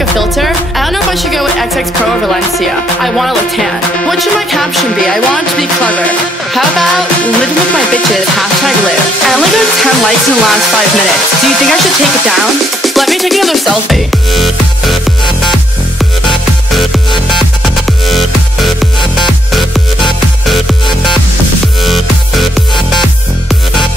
A filter? I don't know if I should go with XX Pro or Valencia. I want to look tan. What should my caption be? I want it to be clever. How about living with my bitches, hashtag live. I only got 10 likes in the last 5 minutes. Do you think I should take it down? Let me take another selfie.